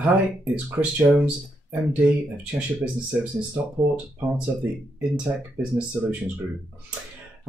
Hi, it's Chris Jones, MD of Cheshire Business Services in Stockport, part of the inTEC Business Solutions Group.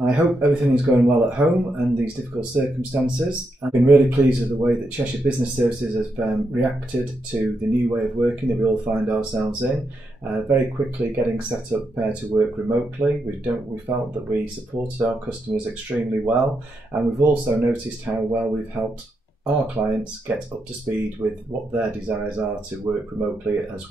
I hope everything is going well at home and these difficult circumstances. I've been really pleased with the way that Cheshire Business Services have um, reacted to the new way of working that we all find ourselves in. Uh, very quickly getting set up uh, to work remotely. We don't. We felt that we supported our customers extremely well, and we've also noticed how well we've helped our clients get up to speed with what their desires are to work remotely as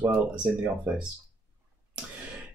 well as in the office.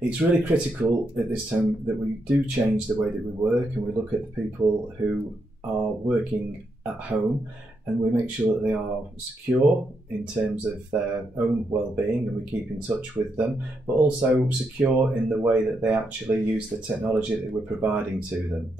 It's really critical at this time that we do change the way that we work and we look at the people who are working at home and we make sure that they are secure in terms of their own well-being and we keep in touch with them but also secure in the way that they actually use the technology that we're providing to them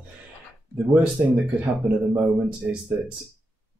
the worst thing that could happen at the moment is that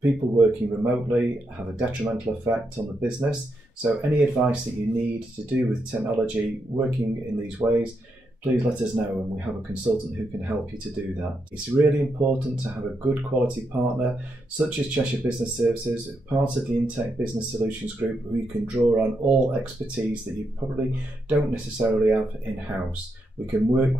people working remotely have a detrimental effect on the business. So, any advice that you need to do with technology working in these ways, please let us know and we have a consultant who can help you to do that. It's really important to have a good quality partner such as Cheshire Business Services, part of the inTEC Business Solutions Group, who you can draw on all expertise that you probably don't necessarily have in house. We can work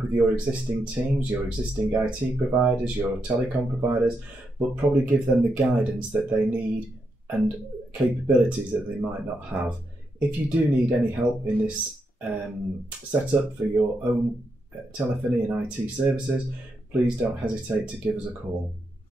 with your existing teams, your existing IT providers, your telecom providers, but probably give them the guidance that they need and capabilities that they might not have. If you do need any help in this um, setup for your own uh, telephony and IT services, please don't hesitate to give us a call.